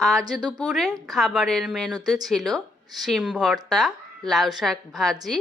আজ দুপুরে খাবারের মেনুতে ছিল শিম ভর্তা, লাউ শাক ভাজি।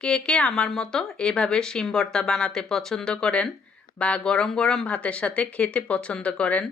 কে কে আমার মতো এভাবে শিম ভর্তা বানাতে পছন্দ করেন বা গরম গরম ভাতের সাথে খেতে পছন্দ করেন,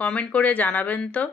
কমেন্ট করে জানাবেন তো।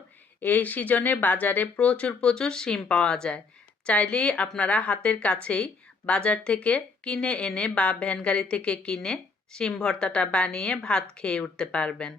এই সিজনে বাজারে প্রচুর প্রচুর শিম পাওয়া যায়। চাইলেই আপনারা হাতের কাছেই বাজার থেকে কিনে এনে বা ভ্যান গাড়ি থেকে কিনে শিম ভর্তাটা বানিয়ে ভাত খেয়ে উঠতে পারবেন।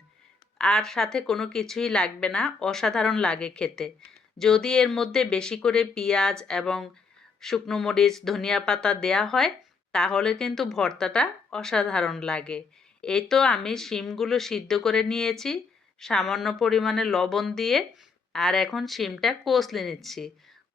আর সাথে কোনো কিছুই লাগবে না, অসাধারণ লাগে খেতে। যদি এর মধ্যে বেশি করে পেঁয়াজ এবং শুকনো মরিচ, ধনিয়া পাতা দেয়া হয়, তাহলে কিন্তু ভর্তাটা অসাধারণ লাগে। এই তো আমি শিমগুলো সিদ্ধ করে নিয়েছি, সামান্য পরিমাণে লবণ দিয়ে, আর এখন শিমটা কষলে নিচ্ছি।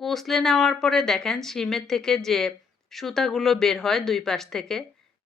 কষলে নেওয়ার পরে দেখেন শিমের থেকে যে সুতাগুলো বের হয় দুই পাশ থেকে,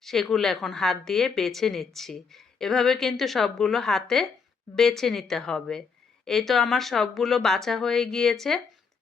সেগুলো এখন হাত দিয়ে বেছে নিচ্ছি। এভাবে কিন্তু সবগুলো হাতে বেছে নিতে হবে। এই তো আমার সবগুলো বাছা হয়ে গিয়েছে।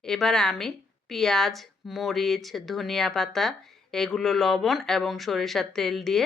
এবার আমি পেঁয়াজ, মরিচ, ধনিয়া পাতা, এগুলো লবণ এবং সরিষার তেল দিয়ে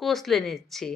কষলে নিচ্ছি।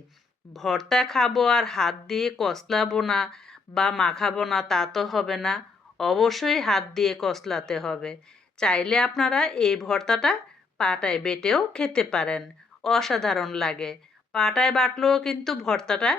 ভর্তা খাব আর হাত দিয়ে কষলাবো না বা মাখাবো না তা তো হবে না। অবশ্যই হাত দিয়ে কষলাতে হবে। চাইলে আপনারা এই ভর্তাটা পাটায় বেটেও খেতে পারেন। অসাধারণ লাগে। পাটায় বাটলেও কিন্তু ভর্তাটা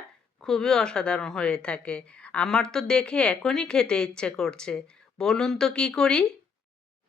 খুবই অসাধারণ হয়ে থাকে। আমার তো দেখে এখনই খেতে ইচ্ছে করছে। বলুন তো কি করি?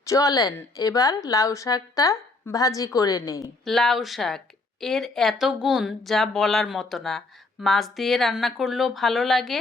চলেন এবার লাউ শাকটা ভাজি করে নেই। লাউ শাক এর এত গুণ যা বলার মতো না। মাছ দিয়ে রান্না করলেও ভালো লাগে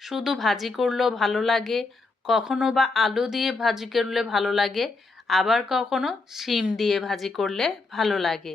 শুধু ভাজি করলেও ভালো লাগে কখনো বা আলু দিয়ে ভাজি করলে ভালো লাগে আবার কখনো শিম দিয়ে ভাজি করলে ভালো লাগে।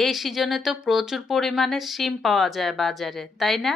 এই সিজনে তো প্রচুর পরিমাণে শিম পাওয়া যায় বাজারে, তাই না?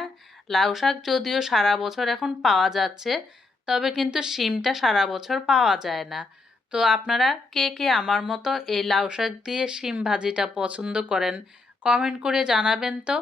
লাউ শাক যদিও সারা বছর এখন পাওয়া যাচ্ছে, তবে কিন্তু শিমটা সারা বছর পাওয়া যায় না। তো আপনারা কে কে আমার মতো এই লাউ শাক দিয়ে শিম ভাজিটা পছন্দ করেন, কমেন্ট করে জানাবেন তো।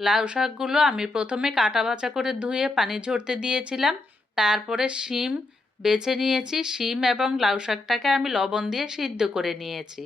লাউ শাকগুলো আমি প্রথমে কাটা বাছা করে ধুয়ে পানি ঝরতে দিয়েছিলাম, তারপরে শিম বেছে নিয়েছি শিম এবং লাউ শাকটাকে আমি লবণ দিয়ে সিদ্ধ করে নিয়েছি।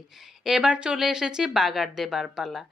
এবার চলে এসেছি বাগার দেবার পালা।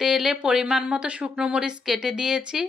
তেলে পরিমাণ মতো শুকনো মরিচ কেটে দিয়েছি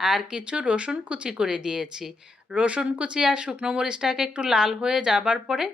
আর কিছু রসুন কুচি করে দিয়েছি। রসুন কুচি আর শুকনো মরিচটাকে একটু লাল হয়ে যাবার পরে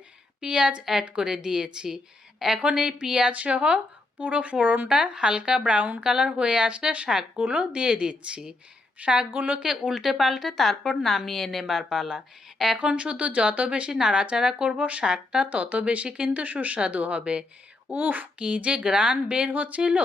পেঁয়াজ অ্যাড করে দিয়েছি। এখন এই পেঁয়াজ সহ পুরো ফোড়নটা হালকা ব্রাউন কালার হয়ে আসলে শাকগুলো দিয়ে দিচ্ছি। শাকগুলোকে উল্টে পাল্টে তারপর নামিয়ে নেবার পালা। এখন শুধু যত বেশি নাড়াচাড়া করব, শাকটা তত বেশি কিন্তু সুস্বাদু হবে। উফ, কি যে গ্রান বের হচ্ছিল,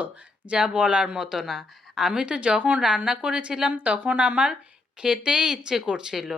যা বলার মতো না। আমি তো যখন রান্না করেছিলাম, তখন আমার খেতেই ইচ্ছে করছিল।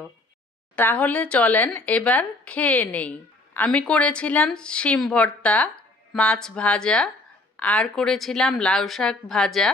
তাহলে চলেন, এবার খেয়ে নেই। আমি করেছিলাম শিম ভর্তা, মাছ ভাজা, আর করেছিলাম লাউ শাক ভাজা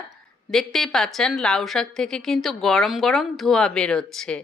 দেখতেই পাচ্ছেন লাউ শাক থেকে কিন্তু গরম গরম ধোয়া বেরোচ্ছে।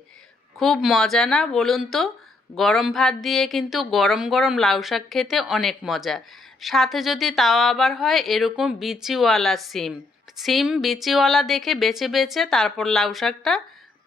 খুব মজা না বলুন তো? গরম ভাত দিয়ে কিন্তু গরম গরম লাউ শাক খেতে অনেক মজা। সাথে যদি তাও আবার হয় এরকম বিচিওয়ালা সিম। সিম বিচিওয়ালা দেখে বেছে বেছে তারপর লাউ শাকটা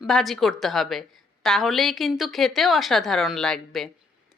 ভাজি করতে হবে। তাহলেই কিন্তু খেতে অসাধারণ লাগবে।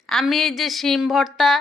আমি এই যে শিম ভর্তা,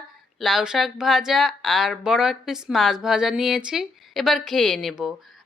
লাউ শাক ভাজা আর বড় এক পিস মাছ ভাজা নিয়েছি, এবার খেয়ে নেব।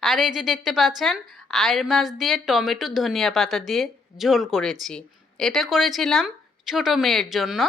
আর এই যে দেখতে পাচ্ছেন, আয়ের মাছ দিয়ে টমেটো, ধনিয়া পাতা দিয়ে ঝোল করেছি। এটা করেছিলাম ছোট মেয়ের জন্য,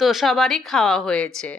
তো সবারই খাওয়া হয়েছে।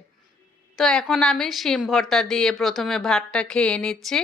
তো এখন আমি শিম ভর্তা দিয়ে প্রথমে ভাতটা খেয়ে নিচ্ছি,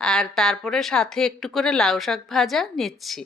আর তারপরে সাথে একটু করে লাউ শাক ভাজা নিচ্ছি।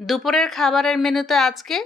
দুপুরের খাবারের মেনুতে আজকে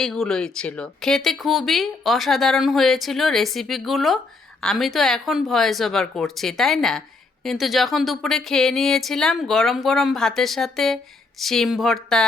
এইগুলোই ছিল। খেতে খুবই অসাধারণ হয়েছিল রেসিপিগুলো। আমি তো এখন ভয়েস ওভার করছি, তাই না? কিন্তু যখন দুপুরে খেয়ে নিয়েছিলাম, গরম গরম ভাতের সাথে শিম ভর্তা,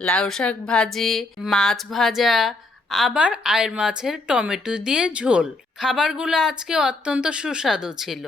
লাউ শাক ভাজি, মাছ ভাজা, আবার আয়ের মাছের টমেটো দিয়ে ঝোল। খাবারগুলো আজকে অত্যন্ত সুস্বাদু ছিল।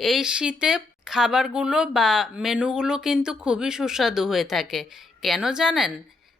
এই শীতে খাবারগুলো বা মেনুগুলো কিন্তু খুবই সুস্বাদু হয়ে থাকে। কেন জানেন?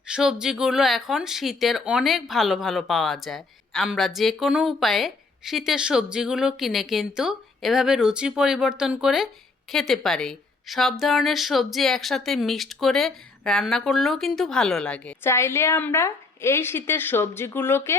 সবজিগুলো এখন শীতের অনেক ভালো ভালো পাওয়া যায়। আমরা যে কোনো উপায়ে শীতের সবজিগুলো কিনে কিন্তু এভাবে রুচি পরিবর্তন করে খেতে পারি। সব ধরনের সবজি একসাথে মিক্সড করে রান্না করলেও কিন্তু ভালো লাগে। চাইলে আমরা এই শীতের সবজিগুলোকে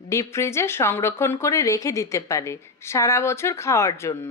ডিপ ফ্রিজে সংরক্ষণ করে রেখে দিতে পারি সারা বছর খাওয়ার জন্য।